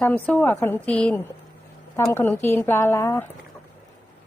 ตำซั่วขนมจีนตำขนมจีนปลาลา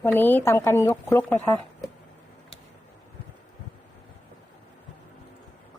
วันนี้ตำกันยกครกนะคะ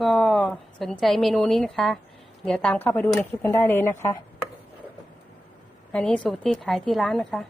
ก็สนใจเมนูนี้นะคะ เดี๋ยวตามเข้าไปดูในคลิปกันได้เลยนะคะ อันนี้สูตรที่ขายที่ร้านนะคะ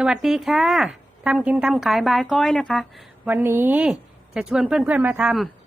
สวัสดีค่ะทำกินทำขายบายก้อยนะคะ วันนี้จะชวนเพื่อนๆมาท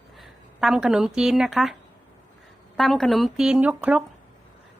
ำตำขนมจีนนะคะตำขนมจีนยกครก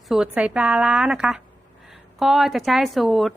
สูตรใส่ปลาล้านะคะ ก็จะใช้สูตร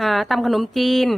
อ่าตำขนมจีน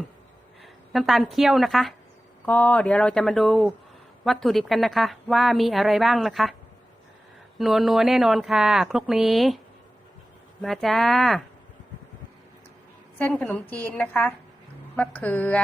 น้ำตาลเคี่ยวนะคะ ก็เดี๋ยวเราจะมาดูวัตถุดิบกันนะคะ ว่ามีอะไรบ้างนะคะนัวนัวแน่นอนค่ะ ครกนี้ มาจ้า ส้นขนมจีนนะคะ มะเขือ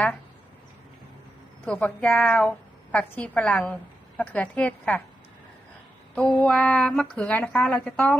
ถั่วฝักยาว ผักชีฝรั่ง มะเขือเทศค่ะ ตัวมะเขือนะคะ เราจะต้อง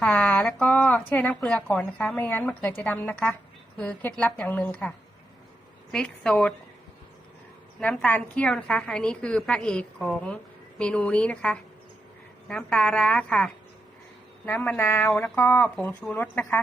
ผ่าแล้วก็แช่น้ำเกลือก่อนนะคะ ไม่งั้นมะเขือจะดำนะคะ คือเคล็ดลับอย่างหนึ่งค่ะ พริกสด น้ำตาลเคี่ยวนะคะ อันนี้คือพระเอกของเมนูนี้นะคะ น้ำปลาร้าค่ะ น้ำมะนาวแล้วก็ผงชูรสนะคะ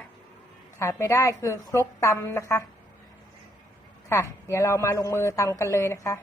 ขาดไม่ได้คือครกตำนะคะ ค่ะ เดี๋ยวเรามาลงมือตำกันเลยนะคะ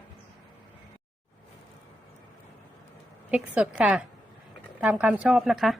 พริกสดค่ะ ตามความชอบนะคะ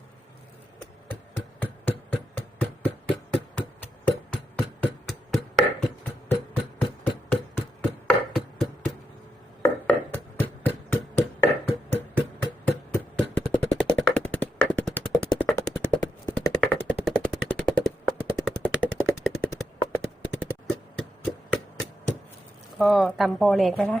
ก็ตำพอเล็กนะคะ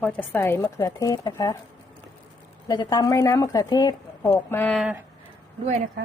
ก็จะใส่มะเขือเทศนะคะ เราจะตำไม้น้ำมะเขือเทศออกมาด้วยนะคะ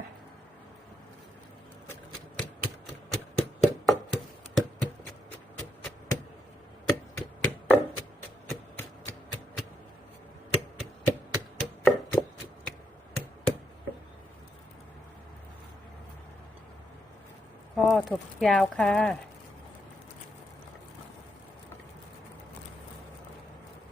ก็ ถั่วฝักยาวค่ะ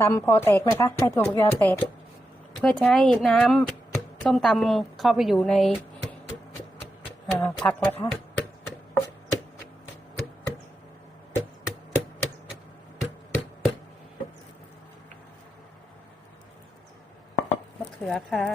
ตำพอแตกนะคะ ให้ถั่วฝักยาวแตก เพื่อจะให้น้ำส้มตำเข้าไปอยู่ในผักนะคะ มะเขือค่ะ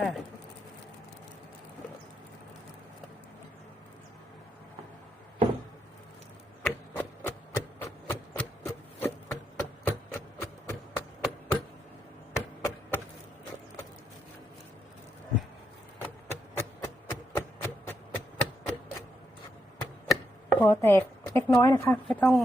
พอแตกเล็กน้อยนะคะ ไม่ต้อง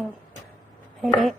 ให้เละ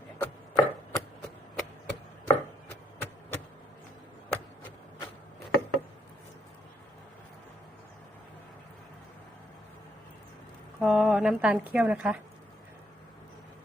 ก็น้ำตาลเคี่ยวนะคะ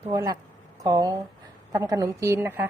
ตัวหลักของทำขนมจีนนะคะ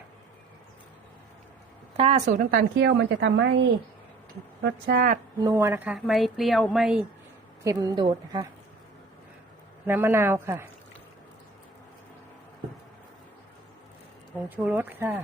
ถ้าสูตรน้ำตาลเคี่ยวมันจะทำให้รสชาตินัวนะคะ ไม่เปรี้ยวไม่เค็มโดดนะคะ น้ำมะนาวค่ะผงชูรสค่ะ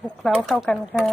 คลุก เคล้าเข้ากันค่ะ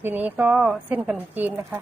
ทีนี้ก็เส้นขนมจีนนะคะ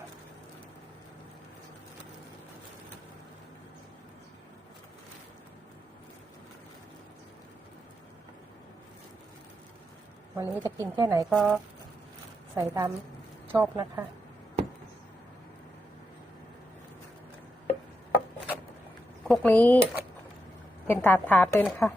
วันนี้จะกินแค่ไหนก็ใส่ตาม ชอบนะคะ คลุกนี้เป็นถาดถาดเลยนะคะ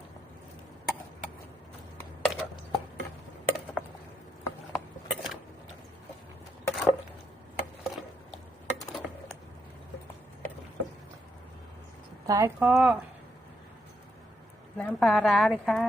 สุดท้ายก็น้ำปลาร้าเลยค่ะ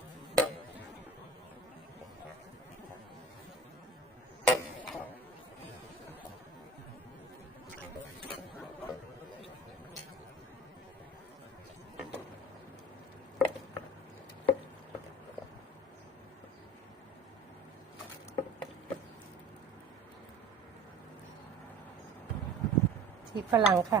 ชีฝรั่งค่ะ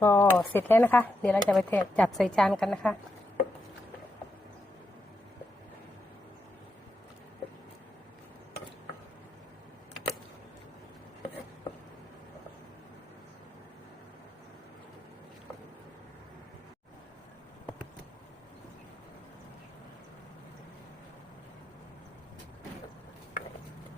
ก็เสร็จแล้วนะคะ เดี๋ยวเราจะไปเทจัดใส่จานกันนะคะ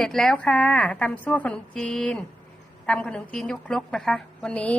เสร็จแล้วค่ะตำซั่วขนมจีนตำขนมจีนยกครกนะคะ วันนี้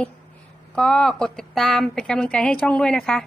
ก็กดติดตามเป็นกำลังใจให้ช่องด้วยนะคะ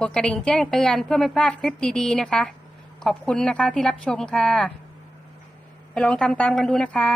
กดกระดิ่งแจ้งเตือนเพื่อไม่พลาดคลิปดีๆนะคะ ขอบคุณนะคะที่รับชมค่ะ ไปลองทำตามกันดูนะคะ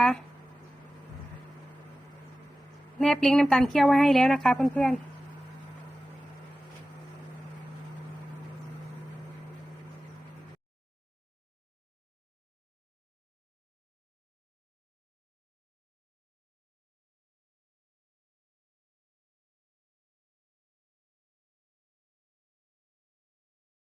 แนบลิงก์น้ำตาลเคี่ยวไว้ให้แล้วนะคะเพื่อนๆ